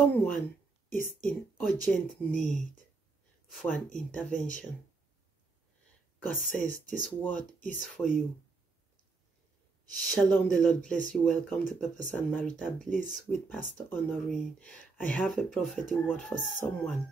Someone is in urgent need for an intervention. God says this word is for you. Shalom, the Lord bless you. Welcome to Purpose and Marital Bliss with Pastor Honorine. I have a prophetic word for someone.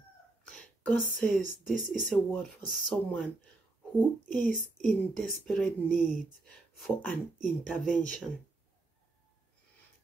God says this is a word for someone who is in desperate need for an intervention.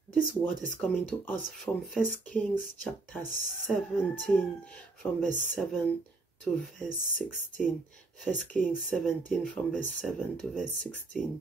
This word is coming to us from First Kings chapter 17 from verse 7 to verse 16. First Kings 17 from verse 7 to verse 16.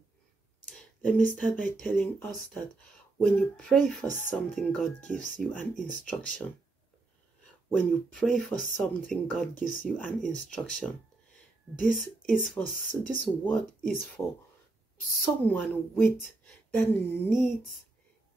Let me start by telling us that when you pray for something, God gives you an instruction. When you pray for something, God gives you an instruction. This is for this word is for someone with that needs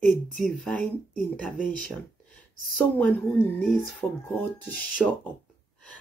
a divine intervention. Someone who needs for God to show up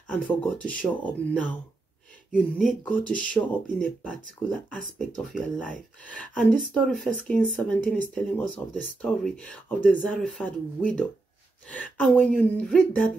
and for God to show up now. You need God to show up in a particular aspect of your life. And this story, First Kings 17, is telling us of the story of the Zarephath widow. And when you read that,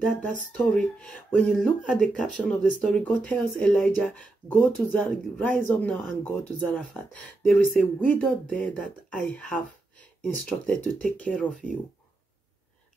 that, that story, when you look at the caption of the story, God tells Elijah, go to Zar rise up now and go to Zarephath. There is a widow there that I have instructed to take care of you.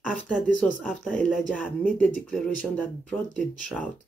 After this was after Elijah had made the declaration that brought the drought,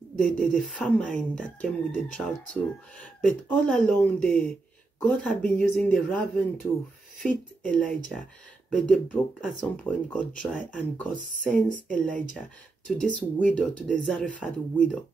the, the, the famine that came with the drought too. But all along the God had been using the raven to feed Elijah. But the brook at some point got dry and God sends Elijah to this widow, to the Zarephath widow,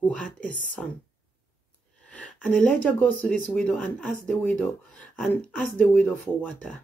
who had a son. And Elijah goes to this widow and asks the widow, and asks the widow for water.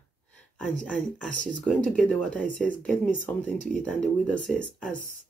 And, and as she's going to get the water, he says, get me something to eat. And the widow says, as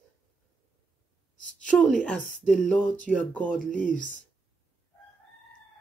truly as the Lord your God lives,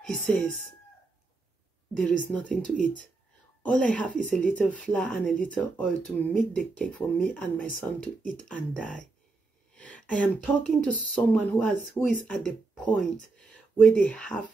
he says, there is nothing to eat. All I have is a little flour and a little oil to make the cake for me and my son to eat and die. I am talking to someone who has who is at the point where they have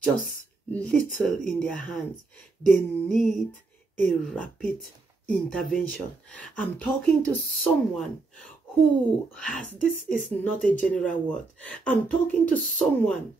just little in their hands. They need a rapid intervention. I'm talking to someone who has, this is not a general word. I'm talking to someone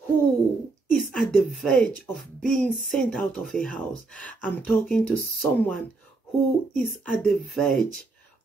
who is at the verge of being sent out of a house. I'm talking to someone who is at the verge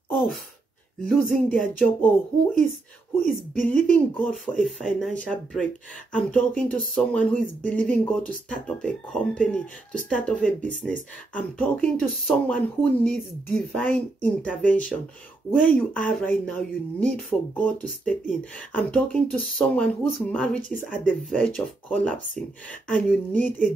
of losing their job or who is who is believing God for a financial break. I'm talking to someone who is believing God to start up a company, to start up a business. I'm talking to someone who needs divine intervention. Where you are right now, you need for God to step in. I'm talking to someone whose marriage is at the verge of collapsing and you need a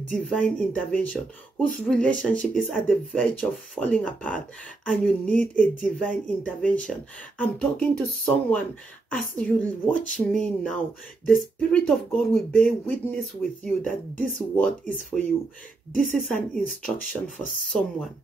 divine intervention, whose relationship is at the verge of falling apart and you need a divine intervention. I'm talking to someone as you watch me now, the Spirit of God will bear witness with you that this word is for you. This is an instruction for someone.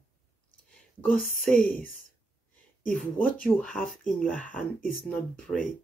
God says, if what you have in your hand is not bread,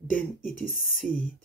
then it is seed.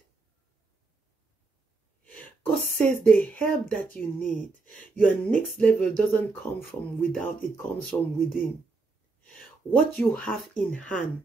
God says the help that you need, your next level doesn't come from without, it comes from within. What you have in hand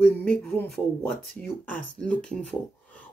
will make room for what you are looking for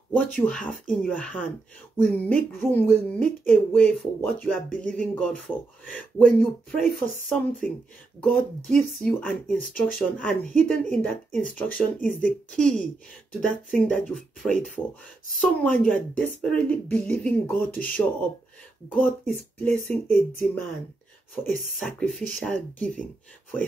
what you have in your hand will make room, will make a way for what you are believing God for. When you pray for something, God gives you an instruction, and hidden in that instruction is the key to that thing that you've prayed for. Someone you are desperately believing God to show up. God is placing a demand for a sacrificial giving, for a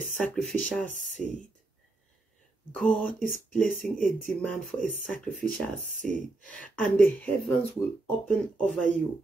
sacrificial seed. God is placing a demand for a sacrificial seed, and the heavens will open over you.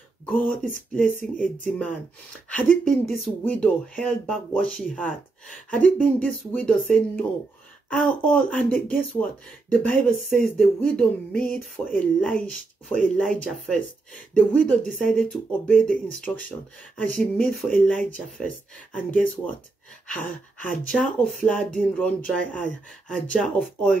God is placing a demand. Had it been this widow held back what she had, had it been this widow saying no, are all and the, guess what? The bible says the widow made for elijah for elijah first. The widow decided to obey the instruction and she made for elijah first. And guess what? Her her jar of flour didn't run dry her, her jar of oil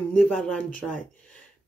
never ran dry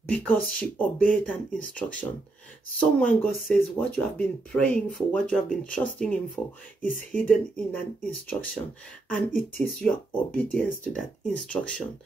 because she obeyed an instruction. Someone God says, what you have been praying for, what you have been trusting Him for, is hidden in an instruction. And it is your obedience to that instruction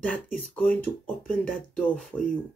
that is going to open that door for you.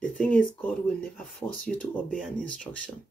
The thing is, God will never force you to obey an instruction.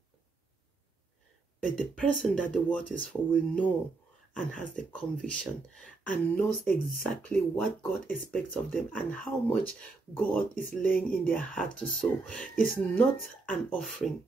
But the person that the word is for will know and has the conviction and knows exactly what God expects of them and how much God is laying in their heart to sow. It's not an offering.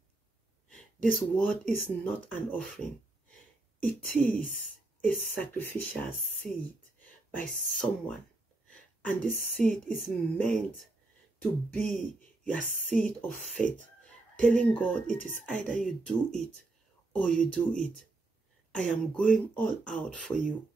This word is not an offering. It is a sacrificial seed by someone. And this seed is meant to be your seed of faith, telling God it is either you do it or you do it. I am going all out for you.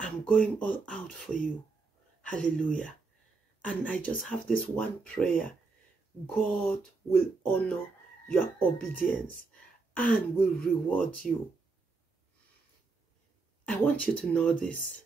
I'm going all out for you. Hallelujah. And I just have this one prayer. God will honor your obedience and will reward you. I want you to know this.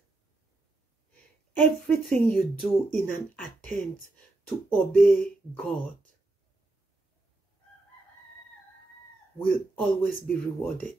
Everything you do in an attempt to obey God will always be rewarded.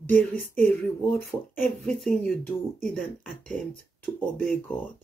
There is a reward for everything you do in an attempt to obey God.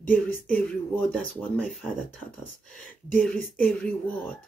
There is a reward. That's what my father taught us. There is a reward.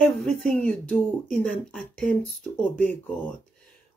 Everything you do in an attempt to obey God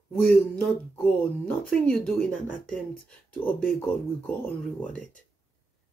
will not go. Nothing you do in an attempt to obey God will go unrewarded.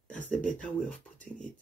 That's the better way of putting it.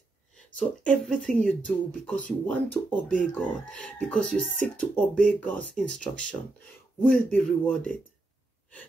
So everything you do because you want to obey God, because you seek to obey God's instruction, will be rewarded.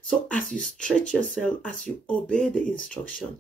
So as you stretch yourself, as you obey the instruction,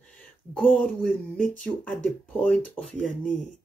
God will meet you at the point of your need.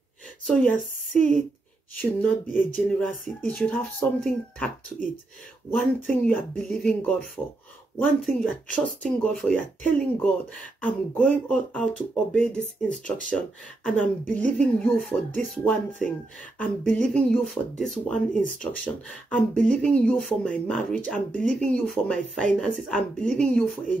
So your seed should not be a general seed. It should have something tacked to it. One thing you are believing God for. One thing you are trusting God for, you are telling God, I'm going all out to obey this instruction and I'm believing you for this one thing. I'm believing you for this one instruction. I'm believing you for my marriage. I'm believing you for my finances. I'm believing you for a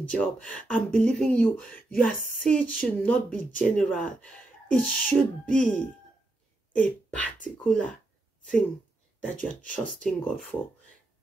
job. I'm believing you. Your seed should not be general. It should be a particular thing that you are trusting God for.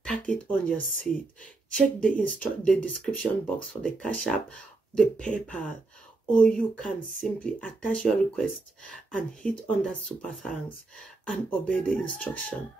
Tack it on your seed. Check the, the description box for the Cash App, the PayPal, or you can simply attach your request and hit on that super thanks and obey the instruction.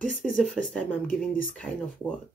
This is the first time I'm giving this kind of word.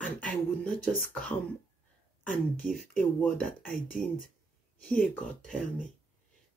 And I would not just come and give a word that I didn't hear God tell me.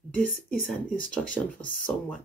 This is an instruction for someone.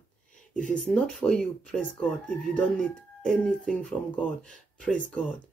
If it's not for you, praise God. If you don't need anything from God, praise God.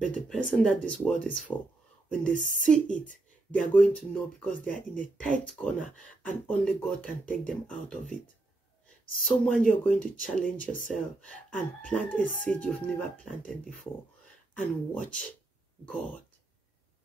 But the person that this word is for, when they see it, they are going to know because they are in a tight corner and only God can take them out of it. Someone you're going to challenge yourself and plant a seed you've never planted before and watch God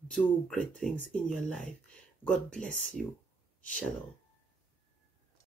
do great things in your life. God bless you. Shalom.